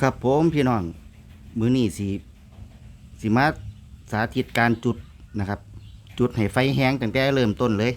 ครับผมพี่น้อง มือนี่สีสีมาสาธิตการจุดนะครับ จุดให้ไฟแห้งตั้งแต่เริ่มต้นเลย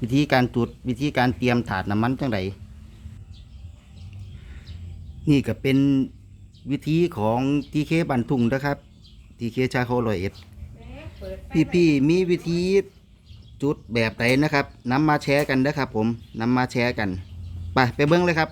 วิธีการจุดวิธีการเตรียมถาดน้ำมันจังไดนี่ก็เป็นวิธีของทีเคบันทุงนะครับทีเคชาโคลอยเอ็ดพี่พี่มีวิธีจุดแบบไหนนะครับนำมาแชร์กันนะครับผมนำมาแชร์กัน ไปไปเบิ้งเลยครับ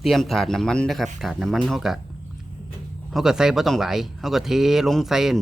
เตรียมถาดน้ำมันนะครับถาดน้ำมันเขากะเขาก็ใส่บ่ต้องหลายเขาก็เทลงใส่อั่น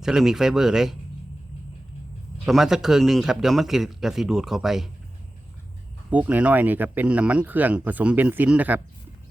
เซรามิกไฟเบอร์เลย ประมาณสักเครื่องหนึ่งครับเดี๋ยวมันก็กระสิดูดเข้าไปปุ๊กน้อยๆนี่ก็เป็นน้ำมันเครื่องผสมเบนซินนะครับ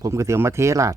ผมก็เสียมาเทราด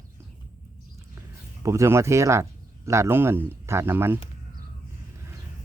ผมเสียมาเทราดราดลงเงินถาดน้ำมัน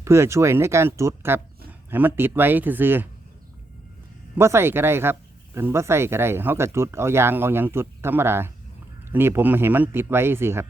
เพื่อช่วยในการจุดครับ ให้มันติดไว้ซื่อๆบ่ใส่ก็ได้ครับ เป็นบ่ใส่ก็ได้เขาก็จุดเอายางเอาหยังจุดธรรมดาอันนี้ผมเห็นมันติดไว้สิครับ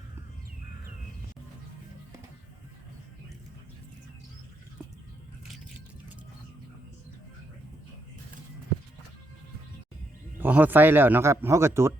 พอเขาใส่แล้วนะครับเขาก็จุด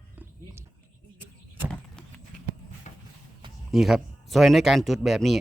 นี่ครับซอยในการจุดแบบนี้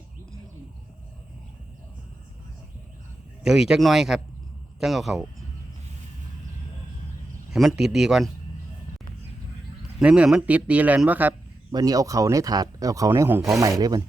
เดี๋ยวอีกจักน้อยครับจังเอาเขา ให้มันติดดีก่อน ในเมื่อมันติดดีแล้วว่าครับวันนี้เอาเขาในถาด เอาเขาในห้องเผาใหม่เลยมัน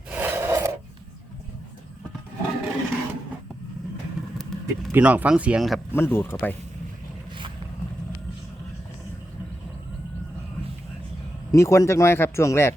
พี่น้องฟังเสียงครับ มันดูดเข้าไป มีคนจักน้อยครับ ช่วงแรก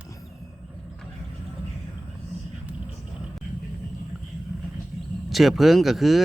เชื้อเพลิงก็คือ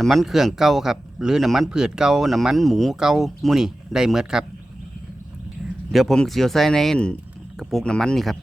น้ำมันเครื่องเก่าครับ หรือน้ำมันพืชเก่าน้ำมันหมูเก่ามูนี่ได้เมดครับ เดี๋ยวผมเสียวใส่ในกระปุกน้ำมันนี่ครับ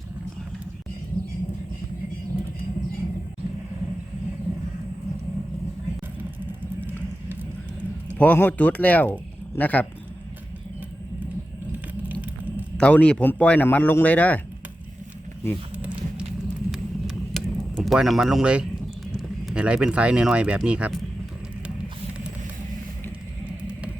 พอเขาจุดแล้วนะครับ เตานี่ผมปล่อยน้ำมันลงเลยได้นี่ ผมปล่อยน้ำมันลงเลยให้ไหลเป็นสายน้อยๆแบบนี้ครับ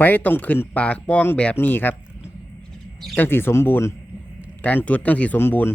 ไฟต้องขึ้นปากป้องแบบนี้ครับ จังสีสมบูรณ์ การจุดจังสีสมบูรณ์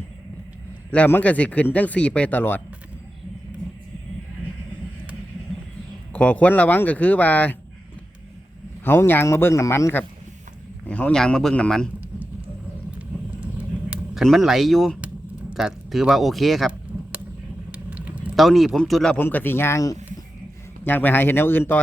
แล้วมันก็สิขึ้นจังสีไปตลอด ขอควรระวังก็คือว่าเฮายางมาเบิ้งน้ำมันครับเฮายางมาเบิ้งน้ำมันขันมันไหลอยู่ก็ถือว่าโอเคครับ เตานี้ผมจุดแล้วผมก็สิยางยางไปหาเห็นแนวอื่นต่อ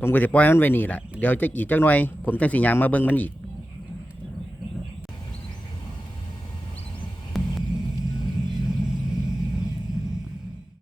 ผมก็จะปล่อยมันไว้นี่แหละเดี๋ยวจะอีกจักหน่อย ผมจังสียางมาเบิ้งมันอีก